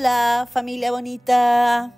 Hola familia bonita,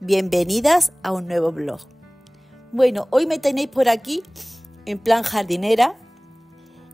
bienvenidas a un nuevo blog. Bueno, hoy me tenéis por aquí en plan jardinera.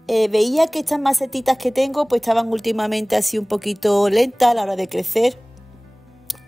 Eh, veía que estas macetitas que tengo pues estaban últimamente así un poquito lentas a la hora de crecer.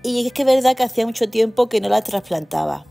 Y es que es verdad que hacía mucho tiempo que no las trasplantaba.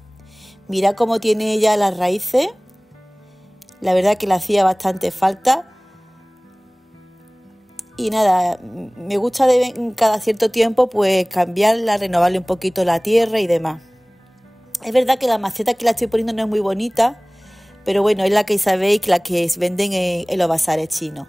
Mira cómo tiene ella las raíces. La verdad que le hacía bastante falta y nada, me gusta cada cierto tiempo pues cambiarla, renovarle un poquito la tierra y demás. Es verdad que la maceta que la estoy poniendo no es muy bonita, pero bueno, es la que sabéis, la que venden en, los bazares chinos.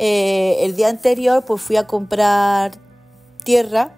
Eh, el día anterior pues fui a comprar tierra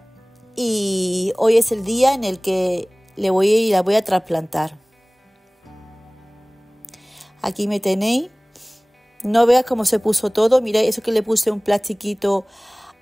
y hoy es el día en el que le voy y la voy a trasplantar. Aquí me tenéis no veas cómo se puso todo. Mira, eso que le puse un plastiquito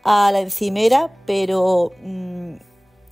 a la encimera, pero mm,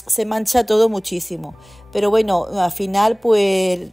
se mancha todo muchísimo. Pero bueno, al final, pues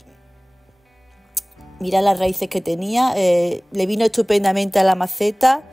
mira las raíces que tenía. Eh, le vino estupendamente a la maceta.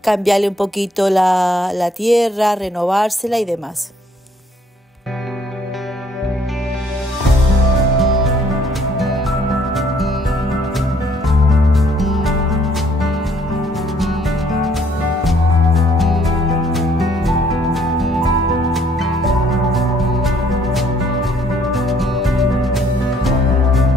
Cambiarle un poquito la, la tierra, renovársela y demás.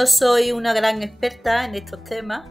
No soy una gran experta en estos temas,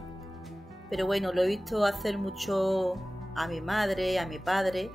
pero bueno, lo he visto hacer mucho a mi madre, a mi padre,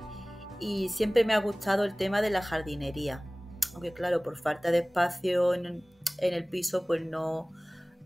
y siempre me ha gustado el tema de la jardinería. Aunque claro, por falta de espacio en, el piso, pues no,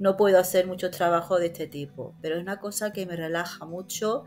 no puedo hacer mucho trabajo de este tipo. Pero es una cosa que me relaja mucho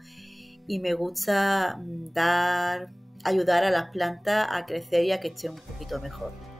y me gusta mm, dar, ayudar a las plantas a crecer y a que estén un poquito mejor.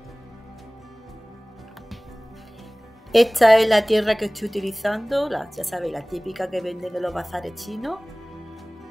Esta es la tierra que estoy utilizando, ya sabéis, la típica que venden en los bazares chinos.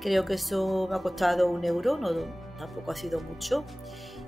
Creo que eso me ha costado un euro, no, tampoco ha sido mucho.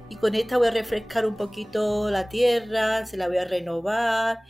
Y con esta voy a refrescar un poquito la tierra, se la voy a renovar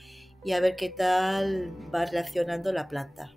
y a ver qué tal va reaccionando la planta.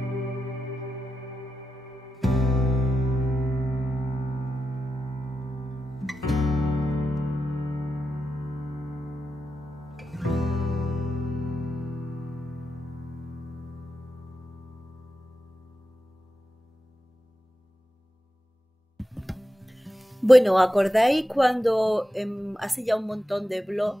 Bueno, ¿acordáis cuando em, hace ya un montón de blogs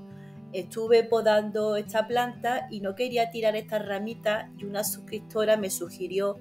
estuve podando esta planta y no quería tirar esta ramita y una suscriptora me sugirió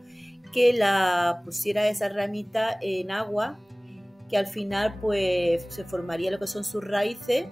que la pusiera esa ramita en agua, que al final pues se formaría lo que son sus raíces.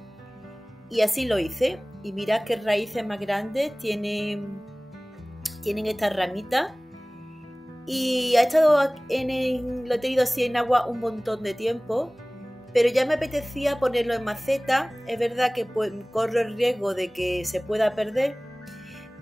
Y así lo hice. Y mirad qué raíces más grandes tienen, tienen estas ramitas y ha estado en lo he tenido así en agua un montón de tiempo, pero ya me apetecía ponerlo en maceta. Es verdad que pues, corro el riesgo de que se pueda perder,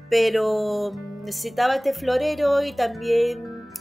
pero necesitaba este florero y también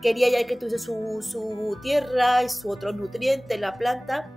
quería ya que tuviese su, su tierra y su otros nutrientes, la planta.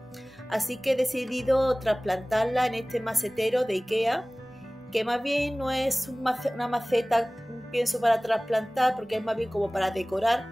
Así que he decidido trasplantarla en este macetero de Ikea, que más bien no es una maceta pienso para trasplantar porque es más bien como para decorar.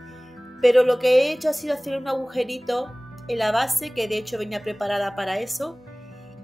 Pero lo que he hecho ha sido hacer un agujerito en la base, que de hecho venía preparada para eso.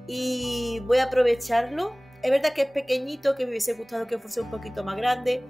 Y voy a aprovecharlo. Es verdad que es pequeñito, que me hubiese gustado que fuese un poquito más grande.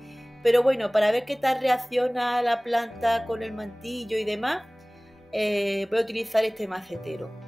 Pero bueno, para ver qué tal reacciona la planta con el mantillo y demás, eh, voy a utilizar este macetero.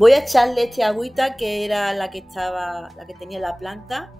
Voy a echarle este agüita que era la que estaba, la que tenía la planta.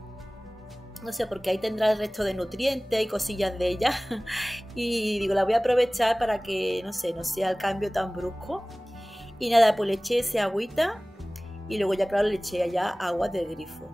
No sé, porque ahí tendrá el resto de nutrientes y cosillas de ella. y digo, la voy a aprovechar para que, no sé, no sea el cambio tan brusco. Y nada, pues le eché ese agüita y luego ya claro le eché allá agua del grifo.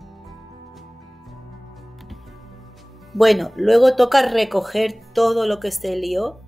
Bueno, luego toca recoger todo lo que se lió,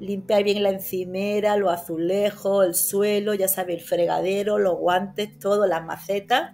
limpiar bien la encimera, los azulejos, el suelo, ya sabes, el fregadero, los guantes, todo, las macetas.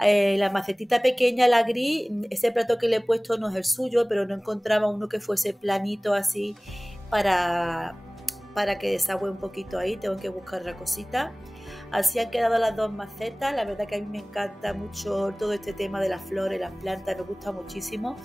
Eh, la macetita pequeña, la gris, ese plato que le he puesto no es el suyo, pero no encontraba uno que fuese planito así para, para que desagüe un poquito ahí, tengo que buscar otra cosita. Así han quedado las dos macetas. La verdad que a mí me encanta mucho todo este tema de las flores, las plantas, me gusta muchísimo.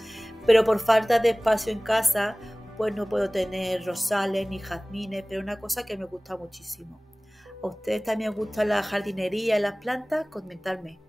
Pero por falta de espacio en casa, pues no puedo tener rosales ni jazmines, pero una cosa que me gusta muchísimo. ¿A ustedes también os gusta la jardinería y las plantas? Comentadme.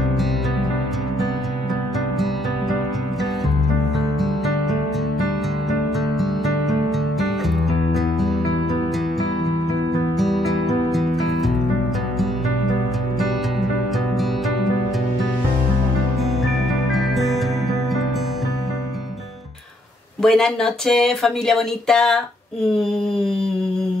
Buenas noches, familia bonita. Mm,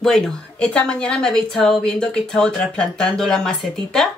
bueno, esta mañana me habéis estado viendo que he estado trasplantando las macetitas.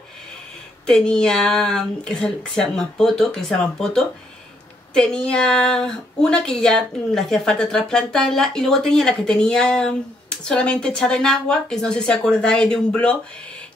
Tenía, que se, llama poto, que se llaman poto. Tenía una que ya le hacía falta trasplantarla y luego tenía la que tenía solamente echada en agua, que no sé si acordáis de un blog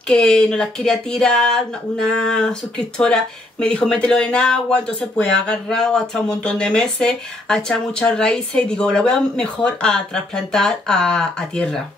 que no las quería tirar, una, suscriptora me dijo mételo en agua, entonces pues he agarrado hasta un montón de meses, ha echado muchas raíces y digo, la voy a mejor a trasplantar a, tierra.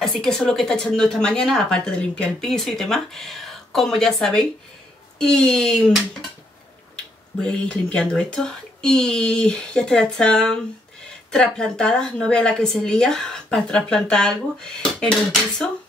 Así que eso es lo que está echando esta mañana, aparte de limpiar el piso y demás, como ya sabéis. Y voy a ir limpiando esto. Y ya está, ya están trasplantadas, no vea la que se lía para trasplantar algo en un piso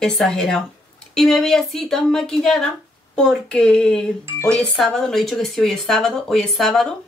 exagerado. Y me veía así tan maquillada porque hoy es sábado, no he dicho que sí, hoy es sábado, hoy es sábado.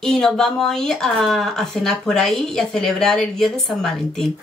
Y nos vamos a ir a, cenar por ahí y a celebrar el día de San Valentín.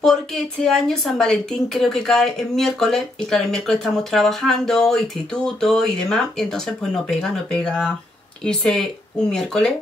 Porque este año San Valentín creo que cae en miércoles y claro, el miércoles estamos trabajando, instituto y demás. Y entonces pues no pega, no pega irse un miércoles,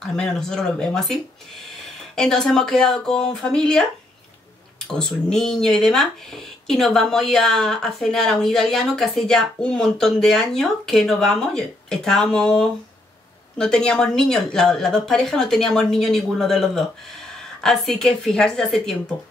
al menos nosotros lo vemos así. Entonces hemos quedado con familia con sus niños y demás. Y nos vamos a a, cenar a un italiano que hace ya un montón de años que nos vamos. Estábamos, no teníamos niños, las dos parejas no teníamos niños ninguno de los dos. Así que fijarse hace tiempo.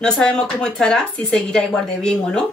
No sabemos cómo estará, si seguirá igual de bien o no.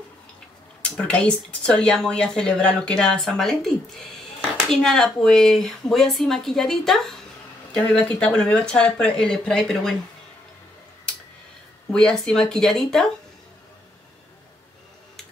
Porque ahí solíamos ir a celebrar lo que era San Valentín. Y nada, pues voy así maquilladita. Ya me voy a quitar, bueno, me voy a echar el spray, pero bueno, Voy así maquilladita.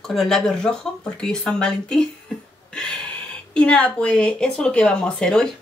Con los labios rojos, porque hoy es San Valentín. y nada, pues eso es lo que vamos a hacer hoy,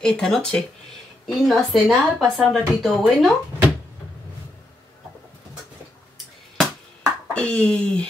esta noche. Irnos a cenar, pasar un ratito bueno. Y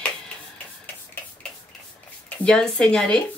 ya enseñaré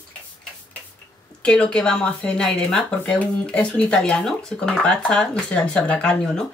qué es lo que vamos a cenar y demás, porque es un, es un italiano, se come pasta, no sé si habrá carne o no,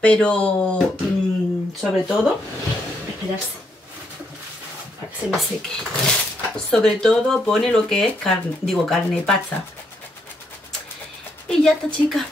pero mm, sobre todo, esperarse, para que se me seque. Sobre todo pone lo que es carne, digo carne, pasta. Y ya está, chica.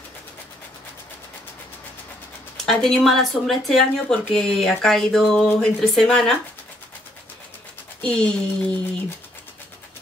Ha tenido mala sombra este año porque ha caído entre semanas y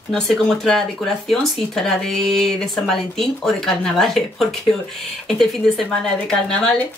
no sé cómo estará la decoración, si estará de, de, San Valentín o de carnavales, porque este fin de semana es de carnavales.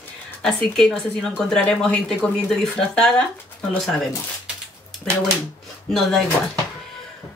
Así que no sé si nos encontraremos gente comiendo disfrazada, no lo sabemos. Pero bueno, nos da igual.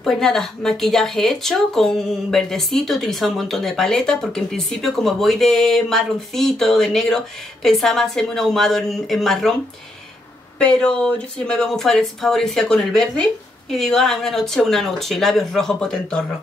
Pues nada, maquillaje hecho con verdecito, he utilizado un montón de paletas porque en principio como voy de marroncito, de negro, pensaba hacerme un ahumado en, marrón. Pero yo sí me veo muy favorecida con el verde y digo, ah, una noche, una noche, labios rojos potentorros.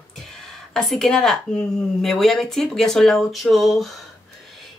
Así que nada, mm, me voy a vestir porque ya son las 8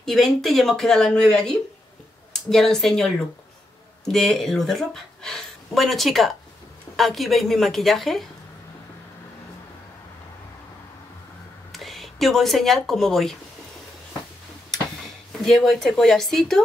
y 20 y hemos quedado a las 9 allí ya lo enseño el look. de luz de ropa. Bueno chicas, aquí veis mi maquillaje. Yo voy a enseñar cómo voy. Llevo este collarcito,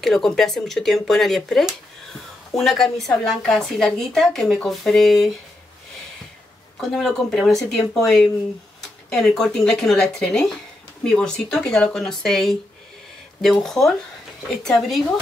que lo compré hace mucho tiempo en Aliexpress. Una camisa blanca así larguita, que me compré... cuando me lo compré? Bueno, hace tiempo en, en el corte inglés que no la estrené. Mi bolsito, que ya lo conocéis de un haul. Este abrigo,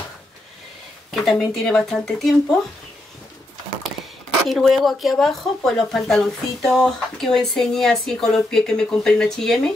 que también tiene bastante tiempo. Y luego aquí abajo, pues los pantaloncitos que os enseñé así con los pies que me compré en H&M.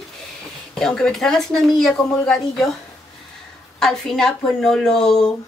Que aunque me quedan así una milla como holgadillos, al final pues no lo,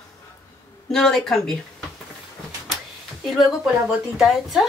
no lo descambié. Y luego pues las botitas estas,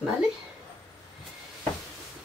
¿vale?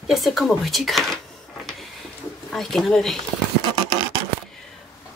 Y así es como voy, chicas. Ay, que no me veis.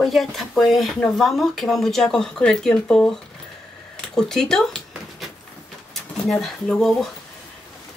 Pues ya está, pues nos vamos, que vamos ya con, el tiempo justito. Y nada, luego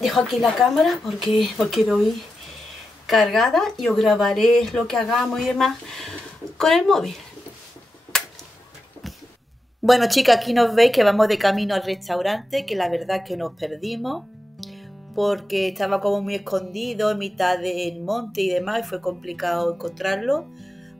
dejo aquí la cámara porque, porque voy cargada y os grabaré lo que hagamos y demás con el móvil. Bueno chicas, aquí nos veis que vamos de camino al restaurante, que la verdad que nos perdimos porque estaba como muy escondido en mitad del monte y demás y fue complicado encontrarlo.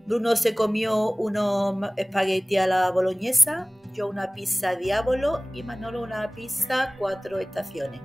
Bruno se comió unos espagueti a la boloñesa, yo una pizza diablo y Manolo una pizza cuatro estaciones.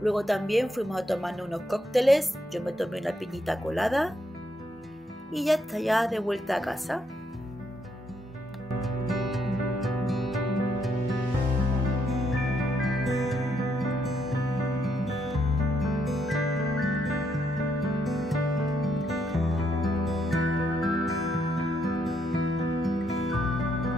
Luego también fuimos a tomar unos cócteles, yo me tomé una piñita colada y ya está, ya de vuelta a casa.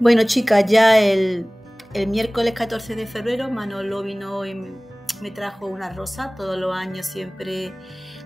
Bueno chicas, ya el, el, miércoles 14 de febrero Manolo vino y me trajo una rosa. Todos los años siempre,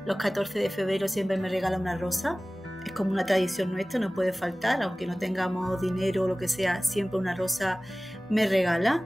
los 14 de febrero siempre me regala una rosa. Es como una tradición nuestra, no puede faltar, aunque no tengamos dinero o lo que sea, siempre una rosa me regala.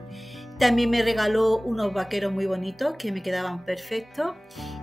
También me regaló unos vaqueros muy bonitos que me quedaban perfectos.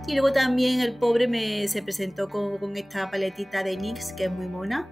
Y luego también el pobre me se presentó con, con esta paletita de NYX que es muy mona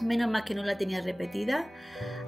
Menos mal que no la tenía repetida.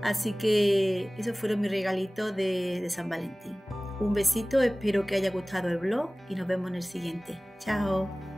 Así que esos fueron mis regalitos de, de San Valentín. Un besito, espero que haya gustado el blog y nos vemos en el siguiente. Chao.